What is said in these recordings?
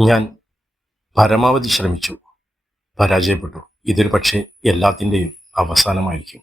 ഞാൻ പരമാവധി ശ്രമിച്ചു. പരാജയപ്പെട്ടു. ഇതൊരു പക്ഷേ എല്ലാത്തിന്റെയും അവസാനമായിരിക്കും.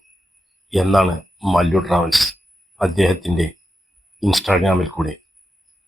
എന്നാണ് മല്ലു ട്രാവൽസ് അദ്ദേഹത്തിന്റെ ഇൻസ്റ്റാഗ്രാമിൽ കൂടെ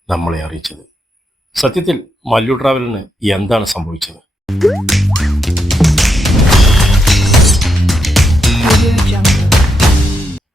നമ്മളെ അറിയിച്ചത്. സത്യത്തിൽ മല്ലു ട്രാവലിന് എന്താണ് സംഭവിച്ചത്?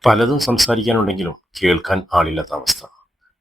പലതും സംസാരിക്കാനുണ്ടെങ്കിലും കേൾക്കാൻ ആളില്ലാത്ത അവസ്ഥ.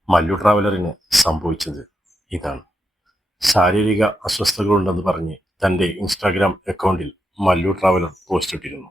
മല്ലു ട്രാവലറിന് സംഭവിച്ചത് ഇതാണ്. ശാരീരിക അസ്വസ്ഥതകളുണ്ടെന്ന് പറഞ്ഞ് തന്റെ ഇൻസ്റ്റാഗ്രാം അക്കൗണ്ടിൽ മല്ലു ട്രാവലർ പോസ്റ്റ് ഇട്ടിരുന്നു.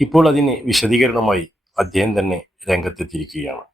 ഇപ്പോൾ അതിന് വിശദീകരണമായി അദ്ദേഹം തന്നെ രംഗത്തെത്തിയിരിക്കുകയാണ്.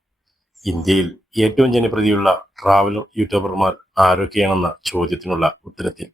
ഇന്ത്യയിൽ ഏറ്റവും ജനപ്രീതിയുള്ള ട്രാവലർ യൂട്യൂബർമാർ ആരൊക്കെയാണെന്ന ചോദ്യത്തിനുള്ള ഉത്തരത്തിൽ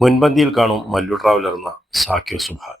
മുൻപന്തിയിൽ കാണും മല്ലു ട്രാവലർ എന്ന സാക്കിർ സുഭാൻ.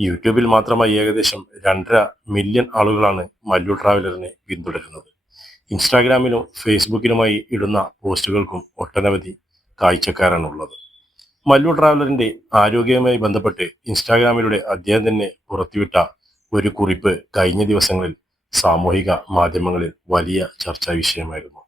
യൂട്യൂബിൽ മാത്രമായി ഏകദേശം രണ്ടര മില്യൺ ആളുകളാണ് മല്ലു ട്രാവലറിനെ പിന്തുടരുന്നത്. ഇൻസ്റ്റാഗ്രാമിലും ഫേസ്ബുക്കിലുമായി ഇടുന്ന പോസ്റ്റുകൾക്കും ഒട്ടനവധി കാഴ്ചക്കാരാണ് ഉള്ളത് മല്ലു ട്രാവലറിന്റെ ആരോഗ്യവുമായി ബന്ധപ്പെട്ട് ഇൻസ്റ്റാഗ്രാമിലൂടെ അദ്ദേഹം തന്നെ പുറത്തുവിട്ട ഒരു കുറിപ്പ് കഴിഞ്ഞ ദിവസങ്ങളിൽ സാമൂഹിക മാധ്യമങ്ങളിൽ വലിയ ചർച്ചാ വിഷയമായിരുന്നു.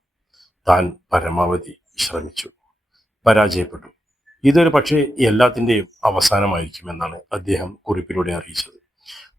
താൻ പരമാവധി ശ്രമിച്ചു പരാജയപ്പെട്ടു. ഇതൊരു പക്ഷേ എല്ലാത്തിന്റെയും അവസാനമായിരിക്കുമെന്നാണ് അദ്ദേഹം കുറിപ്പിലൂടെ അറിയിച്ചത്.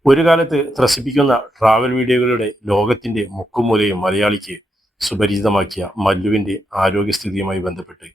ഒരു കാലത്ത് ത്രസിപ്പിക്കുന്ന ട്രാവൽ വീഡിയോകളുടെ ലോകത്തിന്റെ മുക്കുമൂലയും മലയാളിക്ക് സുപരിചിതമാക്കിയ മല്ലുവിന്റെ ആരോഗ്യസ്ഥിതിയുമായി ബന്ധപ്പെട്ട്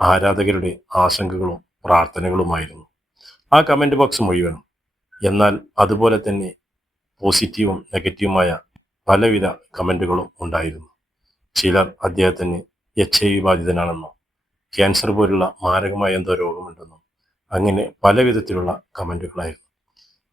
ആരാധകരുടെ ആശങ്കകളും പ്രാർത്ഥനകളുമായിരുന്നു. ആ കമന്റ് ബോക്സ് മുഴുവനും എന്നാൽ അതുപോലെ തന്നെ പോസിറ്റീവും നെഗറ്റീവുമായ പലവിധ കമന്റുകളും ഉണ്ടായിരുന്നു. ചിലർ അദ്ദേഹത്തിന് എച്ച് ഐ വി ബാധിതനാണെന്നും ക്യാൻസർ പോലുള്ള മാരകമായ എന്തോ രോഗമുണ്ടെന്നും അങ്ങനെ പല വിധത്തിലുള്ള കമന്റുകളായിരുന്നു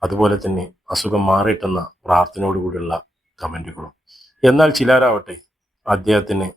അതുപോലെ തന്നെ അസുഖം മാറിയിട്ടെന്ന പ്രാർത്ഥനയോടുകൂടിയുള്ള കമന്റുകളും എന്നാൽ ചിലരാവട്ടെ അദ്ദേഹത്തിന്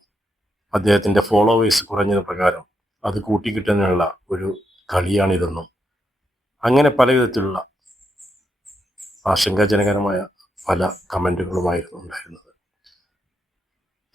അദ്ദേഹത്തിന്റെ ഫോളോവേഴ്സ് കുറഞ്ഞത് പ്രകാരം അത് കൂട്ടിക്കിട്ടുന്നതിനുള്ള ഒരു കളിയാണിതെന്നും അങ്ങനെ പല വിധത്തിലുള്ള ആശങ്കാജനകരമായ പല കമന്റുകളുമായിരുന്നു ഉണ്ടായിരുന്നത്.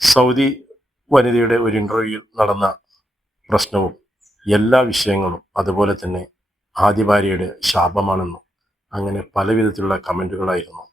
സൗദി വനിതയുടെ ഒരു ഇന്റർവ്യൂവിൽ നടന്ന പ്രശ്നവും എല്ലാ വിഷയങ്ങളും അതുപോലെ തന്നെ ആദ്യ ഭാര്യയുടെ ശാപമാണെന്നും അങ്ങനെ പല വിധത്തിലുള്ള കമന്റുകളായിരുന്നു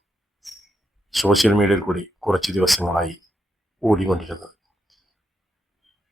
സോഷ്യൽ മീഡിയയിൽ കൂടി കുറച്ച് ദിവസങ്ങളായി ഓടിക്കൊണ്ടിരുന്നത്.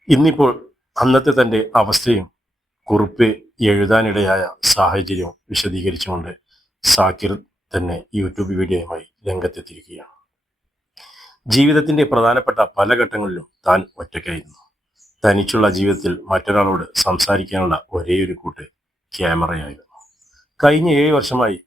ഇന്നിപ്പോൾ അന്നത്തെ തന്റെ അവസ്ഥയും കുറിപ്പ് എഴുതാനിടയായ സാഹചര്യവും വിശദീകരിച്ചുകൊണ്ട് സാക്കിർ തന്നെ യൂട്യൂബ് വീഡിയോയുമായി രംഗത്തെത്തിയിരിക്കുകയാണ്. ജീവിതത്തിന്റെ പ്രധാനപ്പെട്ട പല ഘട്ടങ്ങളിലും താൻ ഒറ്റയ്ക്കായിരുന്നു. തനിച്ചുള്ള ജീവിതത്തിൽ മറ്റൊരാളോട് സംസാരിക്കാനുള്ള ഒരേയൊരു കൂട്ട് ക്യാമറയായിരുന്നു. കഴിഞ്ഞ ഏഴ് വർഷമായി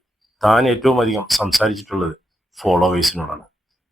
താൻ ഏറ്റവും അധികം സംസാരിച്ചിട്ടുള്ളത് ഫോളോവേഴ്സിനോടാണ്.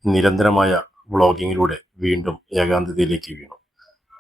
നിരന്തരമായ വ്ളോഗിങ്ങിലൂടെ വീണ്ടും ഏകാന്തതയിലേക്ക് വീണു.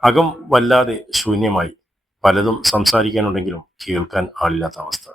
അകം വല്ലാതെ ശൂന്യമായി. പലതും സംസാരിക്കാനുണ്ടെങ്കിലും കേൾക്കാൻ ആളില്ലാത്ത അവസ്ഥ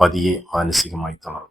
പതിയെ മാനസികമായി തളർന്നു.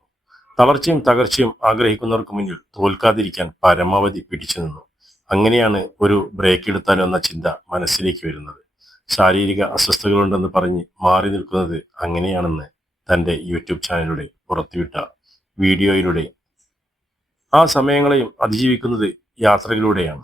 തളർച്ചയും തകർച്ചയും ആഗ്രഹിക്കുന്നവർക്ക് മുന്നിൽ തോൽക്കാതിരിക്കാൻ പരമാവധി പിടിച്ചു നിന്നു. അങ്ങനെയാണ് ഒരു ബ്രേക്ക് എടുത്താലോ എന്ന ചിന്ത മനസ്സിലേക്ക് വരുന്നത്. ശാരീരിക അസ്വസ്ഥതകളുണ്ടെന്ന് പറഞ്ഞ് മാറി നിൽക്കുന്നത് അങ്ങനെയാണെന്ന് തന്റെ യൂട്യൂബ് ചാനലിലൂടെ പുറത്തുവിട്ട വീഡിയോയിലൂടെ. ആ സമയങ്ങളെയും അതിജീവിക്കുന്നത് യാത്രകളിലൂടെയാണ്.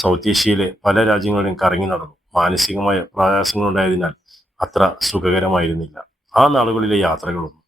സൗത്ത് ഏഷ്യയിലെ പല രാജ്യങ്ങളിലും കറങ്ങി നടന്നു. മാനസികമായ പ്രയാസങ്ങളുണ്ടായതിനാൽ അത്ര സുഖകരമായിരുന്നില്ല. ആ നാളുകളിലെ യാത്രകളൊന്നും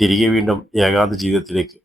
തിരികെ വീണ്ടും ഏകാന്ത ജീവിതത്തിലേക്ക്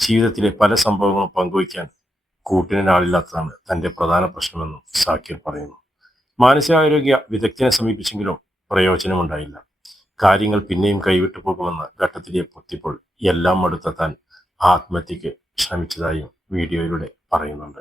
ജീവിതത്തിലെ പല സംഭവങ്ങളും പങ്കുവയ്ക്കാൻ കൂട്ടിനാളില്ലാത്തതാണ് തന്റെ പ്രധാന പ്രശ്നമെന്നും സാക്കിർ പറയുന്നു. മാനസികാരോഗ്യ വിദഗ്ധനെ സമീപിച്ചെങ്കിലും പ്രയോജനമുണ്ടായില്ല. കാര്യങ്ങൾ പിന്നെയും കൈവിട്ടു പോകുമെന്ന ഘട്ടത്തിലെ പൊത്തിപ്പോൾ എല്ലാം അടുത്ത താൻ ആത്മഹത്യക്ക് ശ്രമിച്ചതായും വീഡിയോയിലൂടെ പറയുന്നുണ്ട്.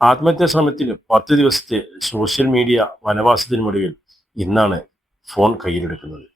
ആത്മഹത്യാ ശ്രമത്തിന് പത്ത് ദിവസത്തെ സോഷ്യൽ മീഡിയ വനവാസത്തിനുമൊടുവിൽ ഇന്നാണ് ഫോൺ കയ്യിലെടുക്കുന്നത്.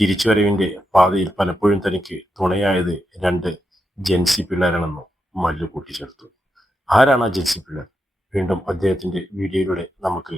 തിരിച്ചുവരവിന്റെ പാതയിൽ പലപ്പോഴും തനിക്ക് തുണയായത് രണ്ട് ജെൻസി പിള്ളേരാണെന്നും മല്ലു കൂട്ടിച്ചേർത്തു. ആരാണ് ആ ജെൻസി പിള്ളേർ? വീണ്ടും അദ്ദേഹത്തിന്റെ വീഡിയോയിലൂടെ നമുക്ക്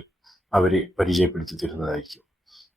അവരെ പരിചയപ്പെടുത്തി തരുന്നതായിരിക്കും.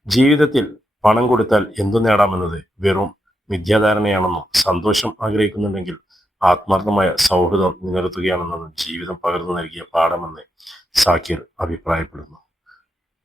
ജീവിതത്തിൽ പണം കൊടുത്താൽ എന്തു നേടാമെന്നത് വെറും മിഥ്യാധാരണയാണെന്നും സന്തോഷം ആഗ്രഹിക്കുന്നുണ്ടെങ്കിൽ ആത്മാർത്ഥമായ സൗഹൃദം നിലനിർത്തുകയാണെന്നതും ജീവിതം പകർന്നു നൽകിയ പാഠമെന്ന് സാക്കിർ അഭിപ്രായപ്പെടുന്നു.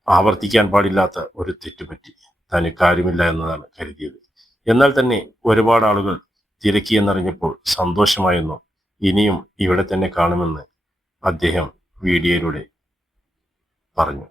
ആവർത്തിക്കാൻ പാടില്ലാത്ത ഒരു തെറ്റുപറ്റി തന് കാര്യമില്ല എന്നതാണ് കരുതിയത്. എന്നാൽ തന്നെ ഒരുപാട് ആളുകൾ തിരക്കി തിരക്കിയെന്നറിഞ്ഞപ്പോൾ സന്തോഷമായെന്നും ഇനിയും ഇവിടെ തന്നെ കാണുമെന്ന് അദ്ദേഹം വീഡിയോയിലൂടെ പറഞ്ഞു.